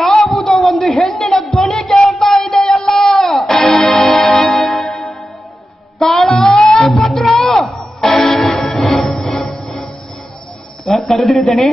ಯಾವುದೋ ಒಂದು ಹೆಣ್ಣಿನ ಧ್ವನಿ ಕೇಳ್ತಾ ಇದೆಯಲ್ಲ? ಕಾಳ ಭದ್ರ ಕರೆದಿದ್ದೇನೆ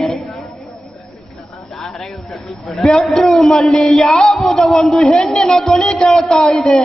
ಬೆಡ್ರೂಮ್ ಅಲ್ಲಿ ಯಾವುದೋ ಒಂದು ಹೆಣ್ಣಿನ ಧ್ವನಿ ಕೇಳ್ತಾ ಇದೆ.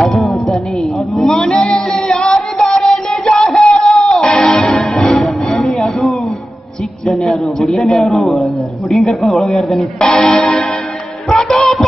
ಅದು ಧ್ವನಿ. ಮನೆಯಲ್ಲಿ ಯಾರು ಹುಡುಗಿ ಅವರು ಹುಡುಗಿ ಕರ್ಕೊಂಡು ಒಳಗೆ ಪ್ರತಾಪ!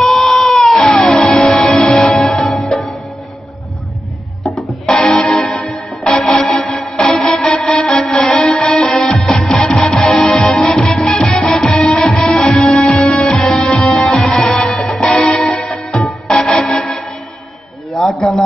ಯಾಕಣ್ಣ?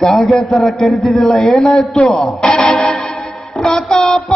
ಕಾಗೆ ತರ ಕರಿತಿದಿಲ್ಲ ಏನಾಯ್ತು? ಪ್ರತಾಪ!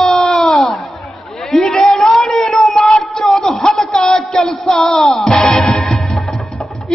ಕೆಲಸ.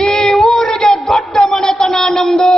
ಈ ಊರಿಗೆ ದೊಡ್ಡ ಮನೆತನ ನಮ್ದು.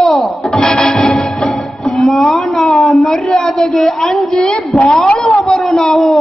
ಮಾನ ಮರ್ಯಾದೆಗೆ ಅಂಜಿ ಬಾಳುವವರು ನಾವು.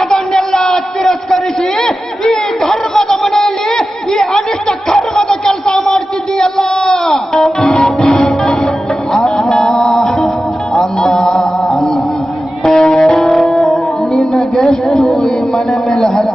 ಅದನ್ನೆಲ್ಲ ತಿರಸ್ಕರಿಸಿ ಈ ಧರ್ಮದ ಮನೆಯಲ್ಲಿ ಈ ಅನಿಷ್ಟ ಕರ್ಮದ ಕೆಲಸ ಮಾಡ್ತಿದ್ದೀಯಲ್ಲ. ನಿನಗೆ ಈ ಮನೆ ಮೇಲೆ ಹರಿದೆಯೋ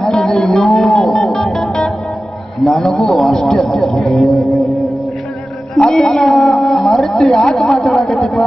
ನನಗೂ ಅಷ್ಟೇ ಅದನ್ನ ಮರೆತು ಯಾಕೆ ಮಾತಾಡಕತ್ತಿಪ್ಪ?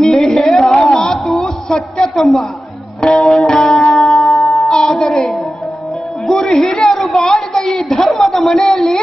ನೀ ಮಾತು ಸತ್ಯ ತಮ್ಮ ಆದರೆ ಗುರು ಹಿರಿಯರು ಬಾಳಿದ ಈ ಧರ್ಮದ ಮನೆಯಲ್ಲಿ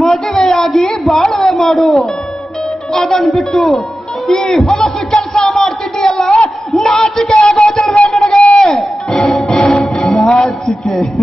ಮದುವೆಯಾಗಿ ಬಾಳುವೆ ಮಾಡು. ಅದನ್ನು ಬಿಟ್ಟು ಈ ಹೊಲಸು ಕೆಲಸ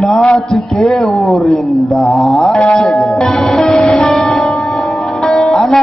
ನಾಚಿಕೆ ಊರಿಂದ. ಅಣ್ಣ,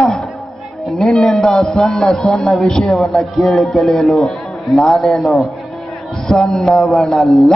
ನಿನ್ನಿಂದ ಸಣ್ಣ ಸಣ್ಣ ವಿಷಯವನ್ನ ಕೇಳಿ ಕಲಿಯಲು ನಾನೇನು ಸಣ್ಣವನಲ್ಲ.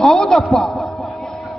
ಹೌದಪ್ಪ.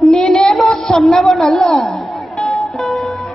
ನೀನೇನು ಸಣ್ಣವನಲ್ಲ.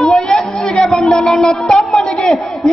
ವಯಸ್ಸಿಗೆ ಬಂದ ನನ್ನ ತಮ್ಮನಿಗೆ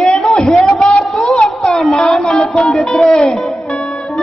ಏನು ಹೇಳಬಾರ್ದು ಅಂತ ನಾನು ಅನ್ಕೊಂಡಿದ್ರೆ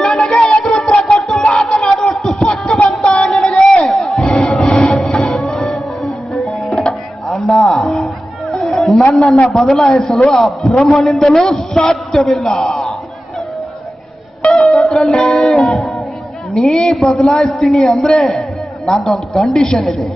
ನನಗೆ ಎದುರುತ್ರ ಕೊಟ್ಟು ಮಾತನಾಡುವಷ್ಟು ಸೊಕ್ಕ ಬಂತ ನಿನಗೆ? ಅಣ್ಣ, ನನ್ನನ್ನ ಬದಲಾಯಿಸಲು ಆ ಬ್ರಹ್ಮನಿಂದಲೂ ಸಾಧ್ಯವಿಲ್ಲ. ಅದರಲ್ಲಿ ನೀ ಬದಲಾಯಿಸ್ತೀನಿ ಅಂದ್ರೆ ನಂದೊಂದು ಕಂಡೀಷನ್ ಇದೆ.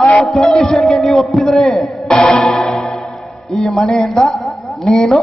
ಆ ಕಂಡೀಷನ್ಗೆ ನೀವು ಒಪ್ಪಿದ್ರೆ ಈ ಮನೆಯಿಂದ ನೀನು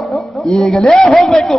ಈಗಲೇ ಹೋಗ್ಬೇಕು.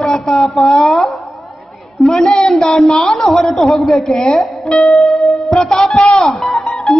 ಪ್ರತಾಪ, ಮನೆಯಿಂದ ನಾನು ಹೊರಟು ಹೋಗ್ಬೇಕೆ? ಪ್ರತಾಪ,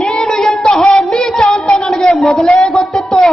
ನೀನು ಇಂತಹ ನೀಚ ಅಂತ ನನಗೆ ಮೊದಲೇ ಗೊತ್ತಿತ್ತು.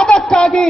ಅದಕ್ಕಾಗಿ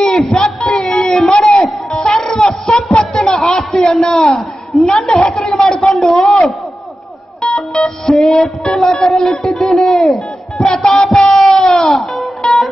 ಈ ಫ್ಯಾಕ್ಟ್ರಿ ಈ ಮನೆ ಸರ್ವ ಸಂಪತ್ತಿನ ಆಸ್ತಿಯನ್ನ ನನ್ನ ಹೆಸರಿಗೆ ಮಾಡಿಕೊಂಡು ಸೇಫ್ಟಿ ಲಾಕರಲ್ಲಿ ಇಟ್ಟಿದ್ದೀನಿ ಪ್ರತಾಪ!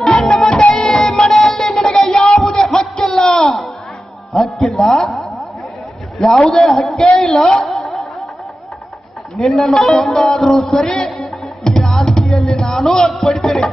ನನ್ನ ಮುಂದೆ ಈ ಮನೆಯಲ್ಲಿ ನಿನಗೆ ಯಾವುದೇ ಹಕ್ಕಿಲ್ಲ. ಹಕ್ಕಿಲ್ಲ? ಯಾವುದೇ ಹಕ್ಕೇ ಇಲ್ಲ. ನಿನ್ನನ್ನು ಕೊಂದಾದ್ರೂ ಸರಿ, ಈ ಆಸ್ತಿಯಲ್ಲಿ ನಾನು ಪಡಿತೀನಿ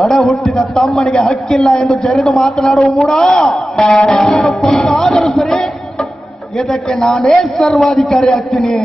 ಒಡ ಹುಟ್ಟಿದ ತಮ್ಮನಿಗೆ ಹಕ್ಕಿಲ್ಲ ಎಂದು ಜರಿದು ಮಾತನಾಡುವ ಮೂಡ ಕೊಂದಾದರೂ ಸರಿ, ಇದಕ್ಕೆ ನಾನೇ ಸರ್ವಾಧಿಕಾರಿ ಆಗ್ತೀನಿ.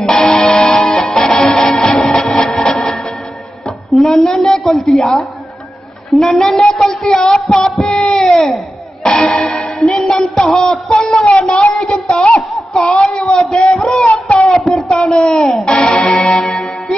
ನನ್ನನ್ನೇ ಕೊಲ್ತೀಯ? ನನ್ನನ್ನೇ ಕೊಲ್ತೀಯ ಪಾಪಿ? ನಿನ್ನಂತಹ ಕೊಲ್ಲುವ ನಾಯಿಗಿಂತ ಕಾಯುವ ದೇವರು ಅಂತ ಒಬ್ಬಿರ್ತಾನೆ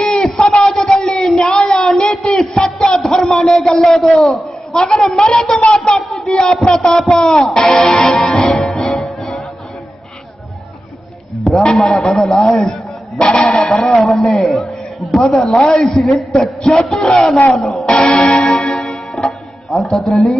ಈ ಸಮಾಜದಲ್ಲಿ ನ್ಯಾಯ, ನೀತಿ, ಸತ್ಯ ಧರ್ಮನೇ ಗೆಲ್ಲೋದು. ಅದನ್ನು ಮರೆತು ಮಾತಾಡ್ತಿದ್ದೀಯ ಪ್ರತಾಪ? ಬ್ರಹ್ಮನ ಬದಲಾಯಿಸ್ ಬ್ರಹ್ಮನ ಬರಹವನ್ನೇ ಬದಲಾಯಿಸಿ ನಿಂತ ಚತುರ ನಾನು. ಅಂತದ್ರಲ್ಲಿ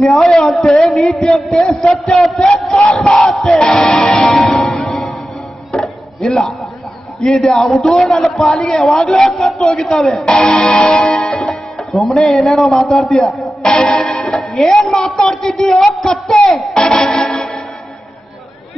ನ್ಯಾಯ ಅಂತೆ, ನೀತಿ ಅಂತೆ, ಸತ್ಯ ಅಂತೆ ಕರ್ಮ ಅಂತೆ. ಇಲ್ಲ ನನ್ನ ಪಾಲಿಗೆ ಯಾವಾಗಲೂ ಸತ್ತು ಹೋಗಿದ್ದಾವೆ. ಸುಮ್ಮನೆ ಏನೇನೋ ಮಾತಾಡ್ತೀಯ? ಏನ್ ಮಾತಾಡ್ತಿದ್ದೀಯೋ ಕತ್ತೆ.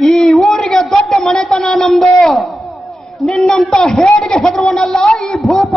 ಈ ಊರಿಗೆ ದೊಡ್ಡ ಮನೆತನ ನಮ್ದು. ನಿನ್ನಂತ ಹೇಡಿಗೆ ಹೆದರುವನಲ್ಲ ಈ ಭೂಪ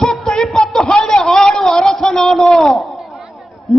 ಸುತ್ತ ಇಪ್ಪತ್ತು ಹಳ್ಳಿ ಆಡು ಅರಸ ನಾನು.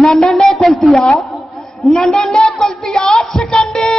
ನನ್ನನ್ನೇ ಕೊಲ್ತೀಯ? ನನ್ನನ್ನೇ ಕೊಲ್ತೀಯ ಶಿಖಂಡಿ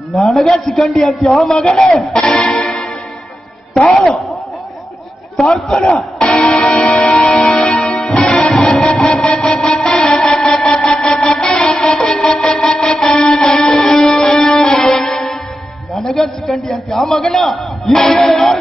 ನನಗೆ ಚಿಕಂಡಿ ಅಂತೀಯ ಮಗನೇ? ತಾಳು, ತಾರ್ಪಣ. ನನಗ ಅಂತ. ಆ ಮಗನ ಈಗ ಯಾರು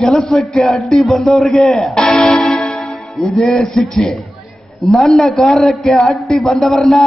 ಕೆಲಸಕ್ಕೆ ಅಡ್ಡಿ ಬಂದವರಿಗೆ ಇದೇ ಶಿಕ್ಷೆ. ನನ್ನ ಕಾರ್ಯಕ್ಕೆ ಅಡ್ಡಿ ಬಂದವರನ್ನ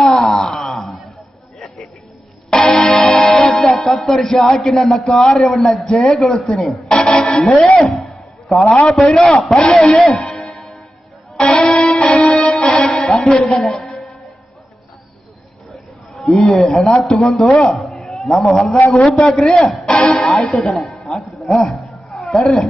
ಕತ್ತರಿಸಿ ಹಾಕಿ ನನ್ನ ಕಾರ್ಯವನ್ನ ಜಯಗೊಳಿಸ್ತೀನಿ. ಲೇ ಬೈರೋ ಬೈರ ಬರ್ಲಿ ಈ ಹಣ ತಗೊಂಡು ನಮ್ಮ ಹೊಲದಾಗ ಹೋಗ್ಬೇಕ್ರಿ ಆಯ್ತು ತಡ್ರಿ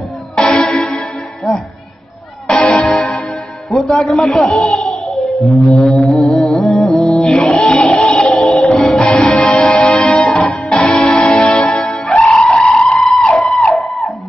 ಹಾ. ಕೂತಾಕ್ರಿ ಮತ್ತ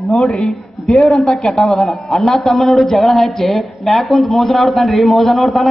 ನೋಡ್ರಿ ದೇವ್ರಂತ ಕೆಟ್ಟವದನ ಅಣ್ಣ ತಮ್ಮ ನೋಡು ಜಗಳ ಹಚ್ಚಿ ಮ್ಯಾಕ್ ಕುಂತ್ ಮೋಸ ನೋಡ್ತಾನ್ರಿ ಮೋಸ ನೋಡ್ತಾನ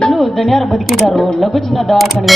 ಇನ್ನು ದನಿಯಾರ ಬದುಕಿದಾರು ಲಘು ಚಿನ್ನ ದವಾಖಾನೆ.